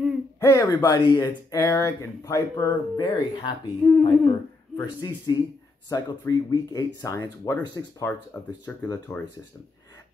Hey everybody, it's Eric and Piper. Very happy, Piper, for CC Cycle 3, Week 8 Science. What are six parts of the circulatory system?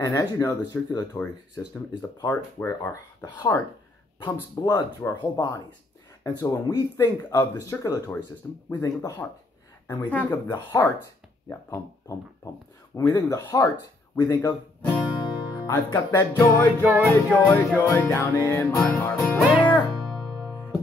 And as you know, the circulatory system is the part where our the heart pumps blood through our whole bodies. And so when we think of the circulatory system, we think of the heart. And we think of the heart, yeah, pump, pump, pump. When we think of the heart, we think of I've got that joy, joy, joy, joy down in my heart.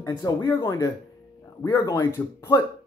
And so we are going to we are going to put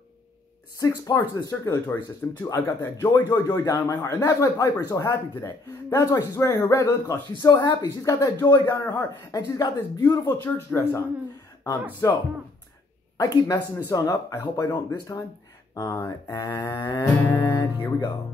six parts of the circulatory system too. I've got that joy, joy, joy down in my heart. And that's why Piper is so happy today. That's why she's wearing her red lip gloss. She's so happy. She's got that joy down in her heart. And she's got this beautiful church dress on. Um, so I keep messing this song up. I hope I don't this time. Uh, and here we go.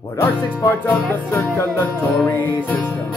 What are six parts of the circulatory system?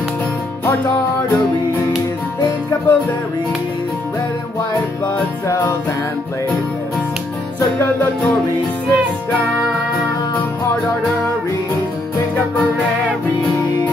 Heart, arteries, veins, capillaries, red and white blood cells, and platelets. Circulatory system, heart, arteries, veins, capillaries,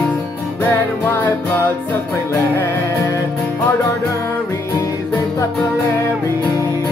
red and white blood cells, platelets. Heart, arteries, veins, capillaries,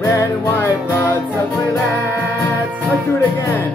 red and white blood cells, platelets. Let's do it again.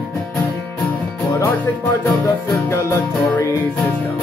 What are six parts of the circulatory system?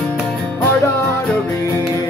Heart, arteries,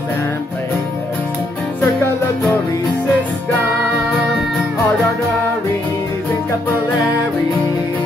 cells, and platelets. Circulatory system. Heart, arteries, veins, capillaries,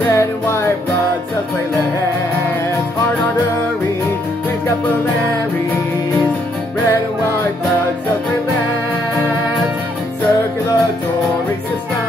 red and white blood cells, platelets. Heart, arteries, veins, capillaries, red and white blood cells, platelets. Circulatory system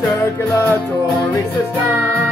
circulatory system,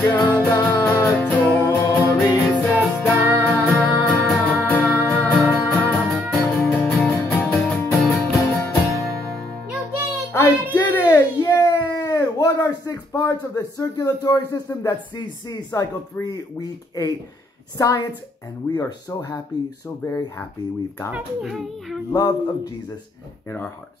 What are six parts of the circulatory system? That's CC Cycle 3, Week 8 Science. And we are so happy, so very happy. We've got Happy, the happy, happy. love of Jesus in our hearts.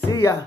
See ya.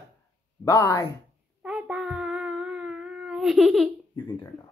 Bye. Bye bye. You can turn it off.